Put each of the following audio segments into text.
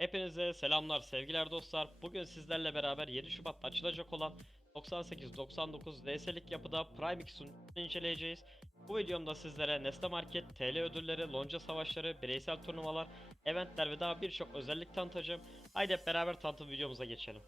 Hepinize selamlar sevgiler dostlar. Bugün sizlerle beraber 7 Şubat'ta açılacak olan 98-99 VS'lik yapıda Prime 2 sunucusunu inceleyeceğiz. Bu videomda sizlere Nesne Market, TL ödülleri, lonca savaşları, bireysel turnuvalar, eventler ve daha birçok özellik tanıtacağım. Haydi hep beraber tanıtım videomuza geçelim.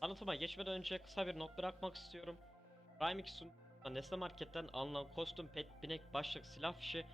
Tanıtıma geçmeden önce kısa bir not bırakmak istiyorum. Prime 2 sunucusunda Market'ten alınan kostüm, pet, binek, başlık, silah fişi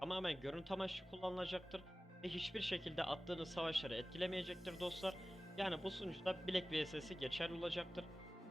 tamamen görüntü amaçlı kullanılacaktır ve hiçbir şekilde attığınız savaşları etkilemeyecektir dostlar. Yani bu sunucuda bilek VS'si geçerli olacaktır.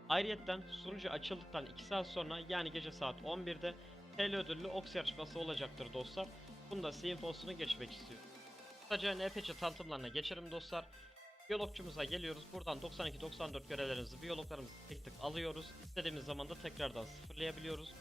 Ayrıyetten sunucu açıldıktan 2 saat sonra yani gece saat 11'de TL ödüllü Ox yarışması olacaktır dostlar. Bunda size infosunu geçmek istiyorum. Kısaca NPC tanıtımlarına geçelim dostlar. Biyologçumuza geliyoruz. Buradan 92-94 görevlerimizi, biyologlarımızı tek tık alıyoruz. İstediğimiz zaman da tekrardan sıfırlayabiliyoruz.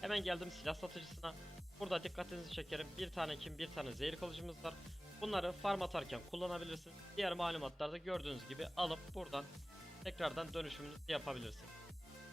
Hemen geldim silah satıcısına. Burada dikkatinizi çekerim. Bir tane kim, bir tane zehir kılıcımız var. Bunları farm atarken kullanabilirsiniz. Diğer malumatlarda gördüğünüz gibi alıp buradan tekrardan dönüşümünüzü yapabilirsiniz.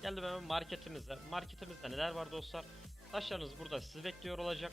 Geldim hemen marketimize. Marketimizde neler var dostlar? Taşlarınız burada sizi bekliyor olacak.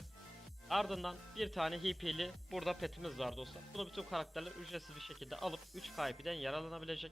Ardından bir tane HP'li burada petimiz var dostlar. Bunu bütün karakterler ücretsiz bir şekilde alıp 3 KP'den yararlanabilecek.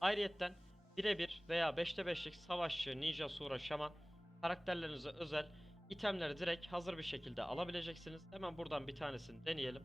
Ayrıyetten birebir veya 5'te 5'lik savaşçı, ninja, sura, şaman karakterlerinize özel itemleri direkt hazır bir şekilde alabileceksiniz. Hemen buradan bir tanesini deneyelim.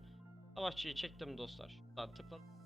Savaşçıyı çektim dostlar. Şuradan tıkladım.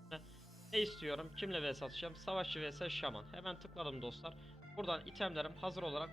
Ne istiyorum? Kimle vs atacağım? Savaşçı vs şaman. Hemen tıkladım dostlar. Buradan itemlerim hazır olarak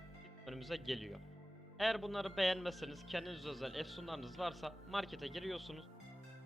önümüze geliyor. Eğer bunları beğenmezseniz kendiniz özel efsunlarınız varsa markete giriyorsunuz.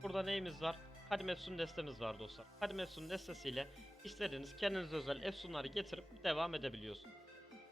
Burada neyimiz var? Kadim Efsun destemiz var dostlar. Kadim Efsun destesiyle istediğiniz kendiniz özel efsunları getirip devam edebiliyorsunuz.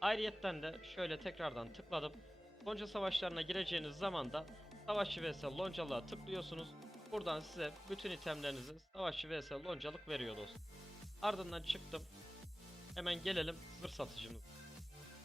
Ayrıyetten de şöyle tekrardan tıkladım. Lonca savaşlarına gireceğiniz zaman da Savaşçı vs loncalığa tıklıyorsunuz. Buradan size bütün itemlerinizi Savaşçı vs loncalık veriyor dostum. Ardından çıktım. Hemen gelelim zırh satıcımız.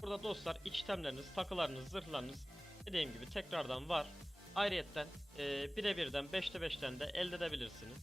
Burada dostlar iç itemleriniz, takılarınız, zırhlarınız dediğim gibi tekrardan var. Ayrıyetten e, birebirden 5'te 5'ten de elde edebilirsiniz.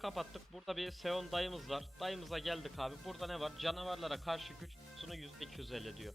Kapattık. Burada bir Seon dayımız var. Dayımıza geldik abi. Burada ne var? Canavarlara karşı güç sunu %250 diyor.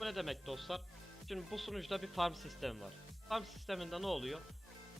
Bu ne demek dostlar? Şimdi bu sunucuda bir farm sistemi var. Farm sisteminde ne oluyor?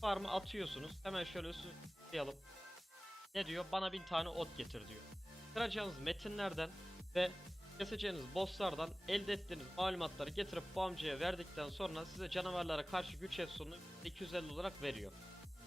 Farmı atıyorsunuz. Hemen şöyle üstüne Ne diyor? Bana bin tane ot getir diyor. Kıracağınız metinlerden ve keseceğiniz bosslardan elde ettiğiniz malumatları getirip bu amcaya verdikten sonra size canavarlara karşı güç efsununu 250 olarak veriyor.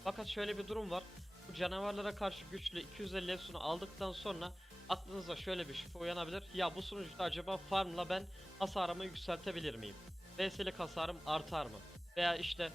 Fakat şöyle bir durum var. Bu canavarlara karşı güçlü 250 efsunu aldıktan sonra aklınıza şöyle bir şüphe uyanabilir. Ya bu sunucuda acaba farmla ben hasarımı yükseltebilir miyim? VS'lik hasarım artar mı? Veya işte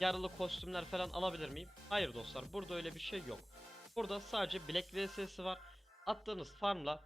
yarılı kostümler falan alabilir miyim? Hayır dostlar burada öyle bir şey yok. Burada sadece Black VS'si var. Attığınız farmla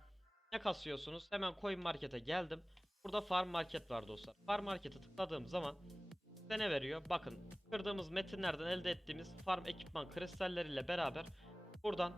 ne kasıyorsunuz? Hemen Coin Market'e geldim. Burada Farm Market var dostlar. Farm Market'e tıkladığım zaman size ne veriyor? Bakın kırdığımız metinlerden elde ettiğimiz farm ekipman kristalleriyle beraber buradan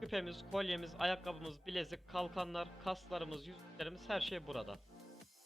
küpemiz, kolyemiz, ayakkabımız, bilezik, kalkanlar, kaslarımız, yüzüklerimiz her şey burada.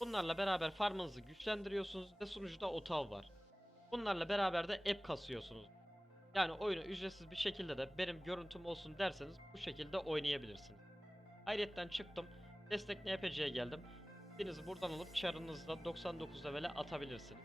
Bunlarla beraber farmınızı güçlendiriyorsunuz ve sunucuda otav var. Bunlarla beraber de app kasıyorsunuz. Yani oyunu ücretsiz bir şekilde de benim görüntüm olsun derseniz bu şekilde oynayabilirsiniz. Ayrıyetten çıktım. Destek NPC'ye geldim. Birinizi buradan alıp çarınızla 99 level'e atabilirsiniz.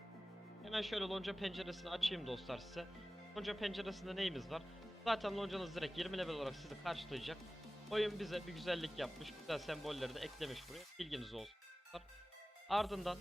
Hemen şöyle lonca penceresini açayım dostlar size. Lonca penceresinde neyimiz var? Zaten loncanız direkt 20 level olarak sizi karşılayacak. Oyun bize bir güzellik yapmış. Güzel sembolleri de eklemiş buraya. Bilginiz olsun. Ardından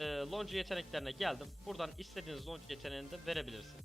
e, lonca yeteneklerine geldim. Buradan istediğiniz lonca yeteneğini de verebilirsiniz.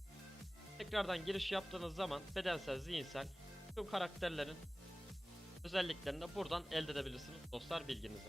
Tekrardan giriş yaptığınız zaman bedensel, zihinsel tüm karakterlerin özelliklerini de buradan elde edebilirsiniz dostlar bilginize.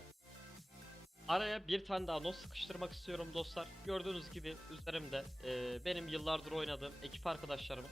Araya bir tane daha not sıkıştırmak istiyorum dostlar. Gördüğünüz gibi üzerimde e, benim yıllardır oynadığım ekip arkadaşlarımın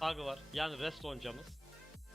tagı var. Yani rest loncamız.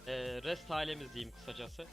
E, rest ailemiz diyeyim kısacası.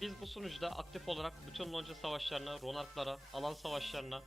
Biz bu sunucuda aktif olarak bütün lonca savaşlarına, ronarklara, alan savaşlarına,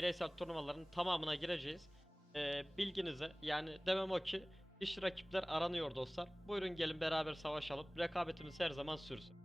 bireysel turnuvaların tamamına gireceğiz. E, bilginize yani demem o ki dişli rakipler aranıyor dostlar. Buyurun gelin beraber savaşalım. Rekabetimiz her zaman sürsün.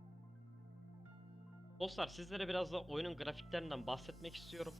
Dostlar sizlere biraz da oyunun grafiklerinden bahsetmek istiyorum.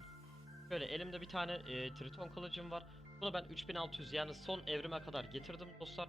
Şöyle elimde bir tane e, Triton kılıcım var. Bunu ben 3600 yani son evrime kadar getirdim dostlar.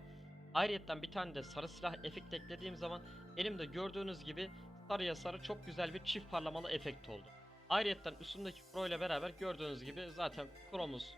Ayrıyetten bir tane de sarı silah efekt eklediğim zaman elimde gördüğünüz gibi sarıya sarı çok güzel bir çift parlamalı efekt oldu. Ayrıyetten üstümdeki pro ile beraber gördüğünüz gibi zaten kromuz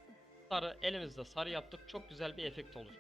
sarı elimizde sarı yaptık çok güzel bir efekt olur.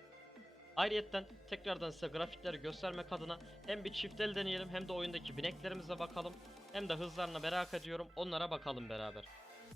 Ayrıyetten tekrardan size grafikleri göstermek adına hem bir çift el deneyelim hem de oyundaki bineklerimize bakalım. Hem de hızlarına merak ediyorum onlara bakalım beraber.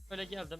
Böyle geldim.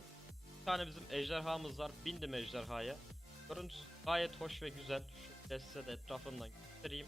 Bir tane bizim ejderhamız var. Bindim ejderhaya. Görüntüsü gayet hoş ve güzel. Şöyle size de etrafından göstereyim.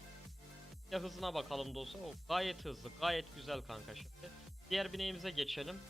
Ya hızına bakalım dostlar. O gayet hızlı, gayet güzel kanka şimdi. Diğer bineğimize geçelim.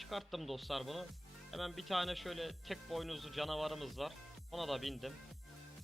Çıkarttım dostlar bunu. Hemen bir tane şöyle tek boynuzlu canavarımız var. Ona da bindim.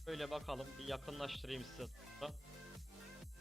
Böyle bakalım bir yakınlaştırayım size.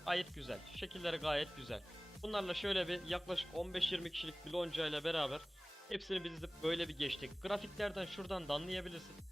Gayet güzel. Şekilleri gayet güzel. Bunlarla şöyle bir yaklaşık 15-20 kişilik bir lonca ile beraber hepsini dizip böyle bir geçtik. Grafiklerden şuradan da anlayabilirsiniz.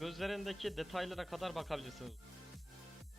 Gözlerindeki detaylara kadar bakabilirsiniz.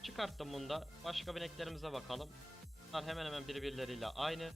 Çıkarttım bunu da. Başka bineklerimize bakalım. Bunlar hemen hemen birbirleriyle aynı.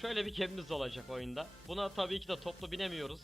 Şöyle bir gemimiz olacak oyunda. Buna tabii ki de toplu binemiyoruz.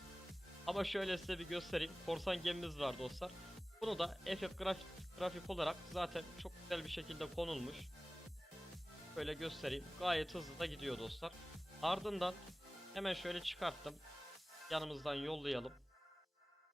Ama şöyle size bir göstereyim. Korsan gemimiz var dostlar. Bunu da FF grafik, grafik olarak zaten çok güzel bir şekilde konulmuş. Böyle göstereyim. Gayet hızlı da gidiyor dostlar. Ardından hemen şöyle çıkarttım. Yanımızdan yollayalım.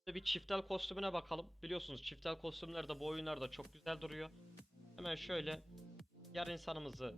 Ve bir çiftel kostümüne bakalım. Biliyorsunuz çiftel kostümler de bu oyunlarda çok güzel duruyor. Hemen şöyle yar insanımızı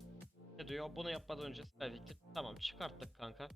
ne diyor? Bunu yapmadan önce selfie Tamam çıkarttık kanka.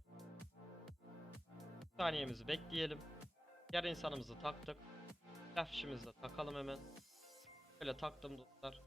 Saniyemizi bekleyelim. Yar insanımızı taktık. Flaşımızı da takalım hemen. Böyle taktım dostlar.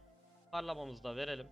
Parlamamızı da verelim.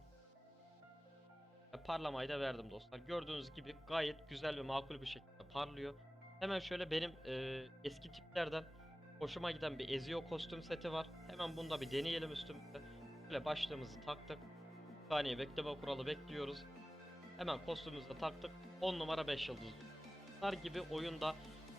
Ve Parlamayı da verdim dostlar. Gördüğünüz gibi gayet güzel ve makul bir şekilde parlıyor. Hemen şöyle benim e, eski tiplerden hoşuma giden bir Ezio kostüm seti var. Hemen bunu da bir deneyelim üstümüzde. Böyle başlığımızı taktık. Saniye bekleme kuralı bekliyoruz. Hemen kostümümüzü taktık. 10 numara 5 yıldız. Bunlar gibi oyunda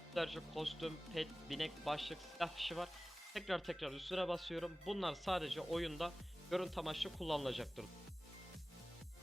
yüzlerce kostüm, pet, binek, başlık, silah fişi var. Tekrar tekrar üstüne basıyorum. Bunlar sadece oyunda görüntü amaçlı kullanılacaktır.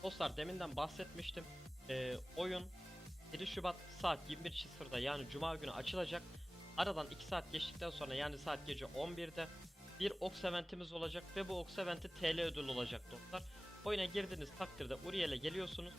Dostlar deminden bahsetmiştim. Ee, oyun 7 Şubat saat 21.00'da yani Cuma günü açılacak. Aradan 2 saat geçtikten sonra yani saat gece 11'de bir Ox eventimiz olacak ve bu Ox eventi TL ödül olacak dostlar. Oyuna girdiğiniz takdirde Uriel'e geliyorsunuz.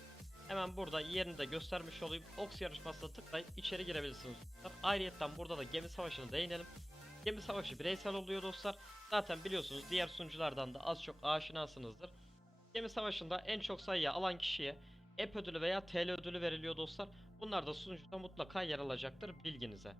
Hemen burada yerini de göstermiş olayım. Ox yarışmasına tıklayıp içeri girebilirsiniz dostlar. Ayrıyetten burada da gemi savaşına değinelim. Gemi savaşı bireysel oluyor dostlar. Zaten biliyorsunuz diğer sunuculardan da az çok aşinasınızdır. Gemi savaşında en çok sayıya alan kişiye EP ödülü veya TL ödülü veriliyor dostlar. Bunlar da sunucuda mutlaka yer alacaktır bilginize.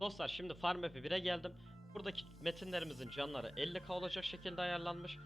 Dostlar şimdi Farm Map'i 1'e geldim. Buradaki metinlerimizin canları 50k olacak şekilde ayarlanmış.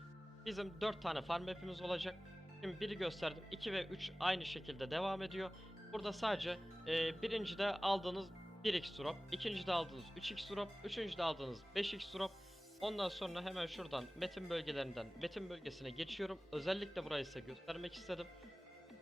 Bizim 4 tane farm map'imiz olacak. Şimdi biri gösterdim. 2 ve 3 aynı şekilde devam ediyor. Burada sadece e, birincide aldığınız 1x drop, ikincide aldığınız 3x drop, üçüncüde aldığınız 5x drop. Ondan sonra hemen şuradan metin bölgelerinden metin bölgesine geçiyorum. Özellikle burayı size göstermek istedim.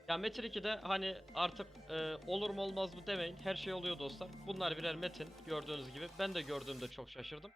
Ya Metin 2'de hani artık e, olur mu olmaz mı demeyin. Her şey oluyor dostlar. Bunlar birer metin gördüğünüz gibi. Ben de gördüğümde çok şaşırdım.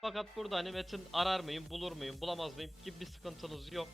Fakat burada hani metin arar mıyım, bulur muyum, bulamaz mıyım gibi bir sıkıntınız yok.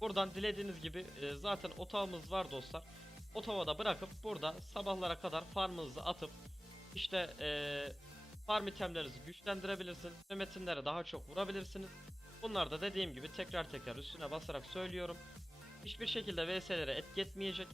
Buradan dilediğiniz gibi e, zaten otağımız var dostlar. Otağı da bırakıp burada sabahlara kadar farmınızı atıp işte e, farm itemlerinizi güçlendirebilirsiniz ve metinlere daha çok vurabilirsiniz. Bunlar da dediğim gibi tekrar tekrar üstüne basarak söylüyorum. Hiçbir şekilde VS'lere etki etmeyecek.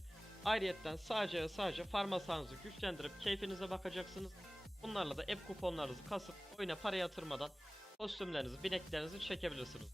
Ayrıyetten sadece sadece farm hasarınızı güçlendirip keyfinize bakacaksınız. Bunlarla da app kuponlarınızı kasıp oyuna para yatırmadan kostümlerinizi, bineklerinizi çekebilirsiniz.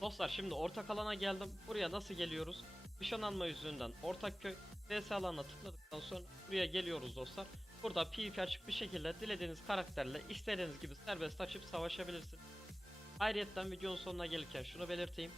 Dostlar şimdi ortak alana geldim. Buraya nasıl geliyoruz? Işınlanma yüzünden Ortakköy VS alanına tıkladıktan sonra buraya geliyoruz dostlar. Burada PvP açık bir şekilde dilediğiniz karakterle istediğiniz gibi serbest açıp savaşabilirsiniz. Ayrıyetten videonun sonuna gelirken şunu belirteyim.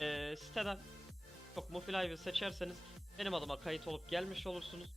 Ee, siteden çok Mufi Live'ı seçerseniz benim adıma kayıt olup gelmiş olursunuz.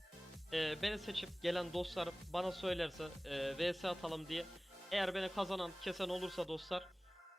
Ee, beni seçip gelen dostlarım bana söylerse e, VS atalım diye eğer beni kazanan kesen olursa dostlar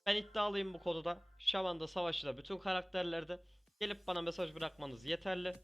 ben iddialıyım bu konuda. Şaman'da savaşta bütün karakterlerde gelip bana mesaj bırakmanız yeterli.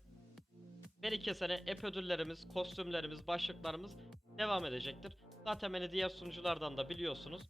Beni kesene ep ödüllerimiz, kostümlerimiz, başlıklarımız devam edecektir. Zaten beni diğer sunuculardan da biliyorsunuz.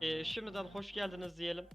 Ee, şimdiden hoş geldiniz diyelim.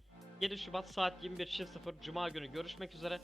7 Şubat saat 21.00 Cuma günü görüşmek üzere.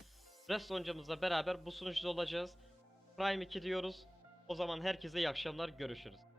Rest oncamızla beraber bu sunucuda olacağız. Prime 2 diyoruz. O zaman herkese iyi akşamlar görüşürüz.